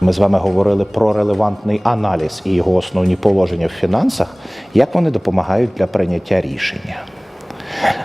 ми з вами говорили про релевантний аналіз і його основні положення в фінансах, як вони допомагають для прийняття рішення.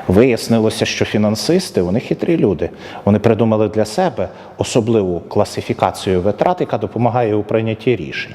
Вияснилося, що фінансисти вони хитрі люди. Вони придумали для себе особливу класифікацію витрат, яка допомагає у прийнятті рішень.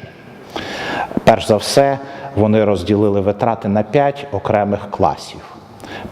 Перш за все, вони розділили витрати на п'ять окремих класів.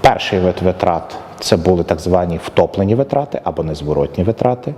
Перший вид витрат це були так звані втоплені витрати або незворотні витрати.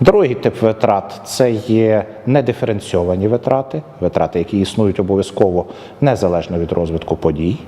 Другий тип витрат це є недиференційовані витрати, витрати, які існують обов'язково незалежно від розвитку подій.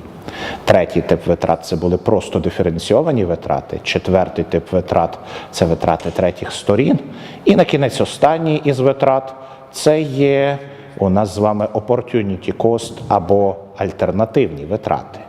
Третій тип витрат це були просто диференційовані витрати. Четвертий тип витрат це витрати третіх сторін. І на кінець останній із витрат це є у нас з вами opportunity cost або альтернативні витрати.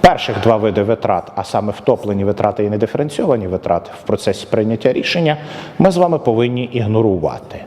Перших два види витрат, а саме втоплені витрати і недиференційовані витрати в процесі прийняття рішення, ми з вами повинні ігнорувати.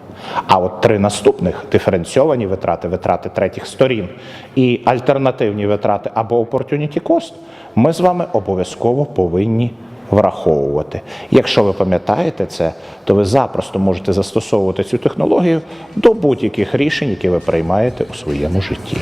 А от три наступних диференційовані витрати, витрати третіх сторін і альтернативні витрати або opportunity cost, ми з вами обов'язково повинні враховувати. Якщо ви пам'ятаєте це, то ви запросто можете застосовувати цю технологію до будь-яких рішень, які ви приймаєте у своєму житті.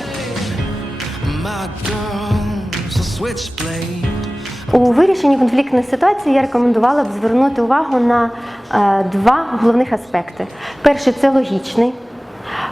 У вирішенні конфліктних ситуацій я рекомендувала б звернути увагу на е, два головних аспекти. Перший це логічний,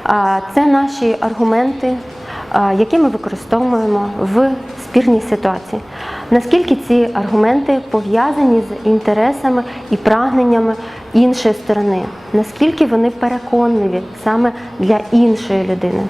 Е, це наші аргументи, е, які ми використовуємо в спірній ситуації. Наскільки ці аргументи пов'язані з інтересами і прагненнями іншої сторони, наскільки вони переконливі саме для іншої людини.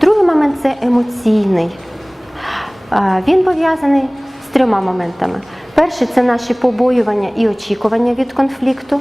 Другий момент це емоційний. Він пов'язаний з трьома моментами. Перший це наші побоювання і очікування від конфлікту.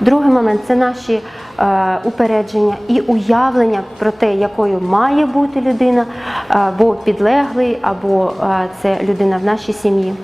Другий момент це наші е, упередження і уявлення про те, якою має бути людина, або підлеглий, або е, це людина в нашій сім'ї.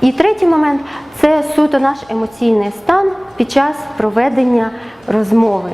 І третій момент це суто наш емоційний стан під час проведення розмови.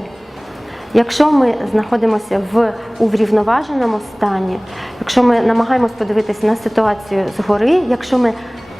Якщо ми знаходимося в уврівноваженому стані, якщо ми намагаємось подивитися на ситуацію згори, якщо ми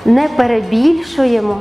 не перебільшуємо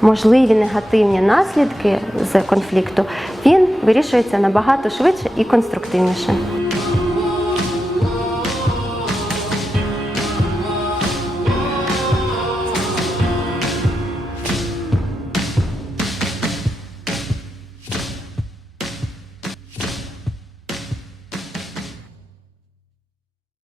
можливі негативні наслідки з конфлікту, він вирішується набагато швидше і конструктивніше.